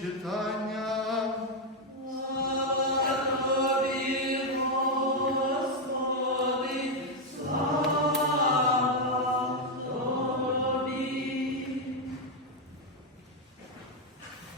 читання.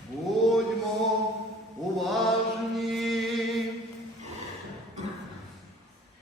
Будьмо уважні.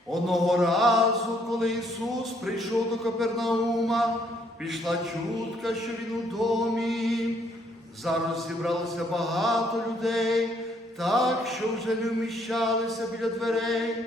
Одного разу, коли Ісус прийшов до Капернаума, пішла чутка, що Він у домі. Зараз зібралося багато людей, так, що вже не вміщалися біля дверей,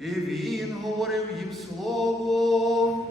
і Він говорив їм слово.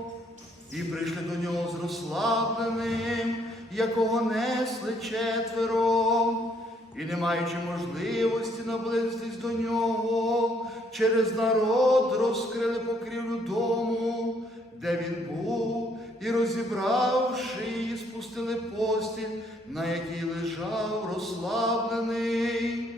І прийшли до нього з розслабленим, якого несли четверо, і не маючи можливості наблизитись до нього, через народ розкрили покрівлю дому, де він був, і розібравши її, спустили постіль, на якій лежав розслаблений.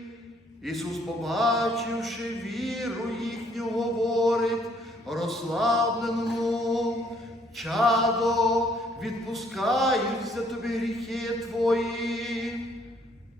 Ісус, побачивши віру їхню, говорить розслабленому, чадо, відпускаються тобі гріхи твої.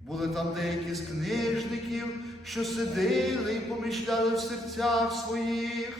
Були там деякі з книжників, що сидили і помишляли в серцях своїх,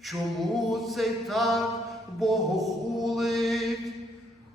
чому цей так богохулить?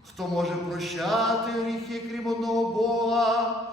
Хто може прощати гріхи, крім одного Бога?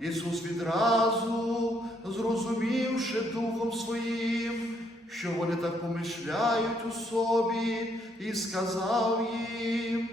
Ісус відразу, зрозумівши Духом Своїм, що вони так помишляють у собі, і сказав їм,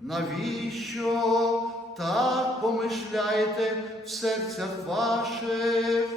навіщо так помишляєте в серцях ваших?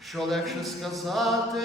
Що легше сказати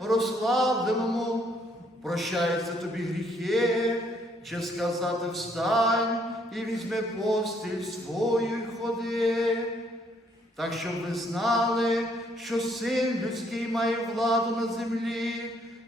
розслабленому, прощаються тобі гріхи, чи сказати встань і візьми постіль свою й ходи. Так щоб ви знали, що син людський має владу на землі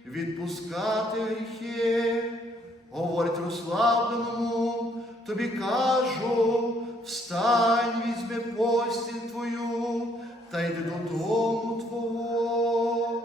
відпускати гріхи. Говорить розслабленому, тобі кажу, встань, візьми постіль твою та йди додому твого.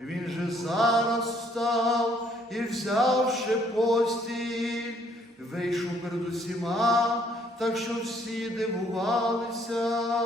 Він же зараз встав і, взявши постіль, вийшов перед усіма, так що всі дивувалися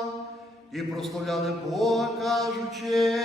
і прославляли Бога, кажучи,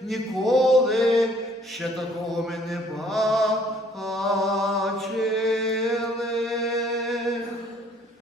ніколи ще такого ми не бачили.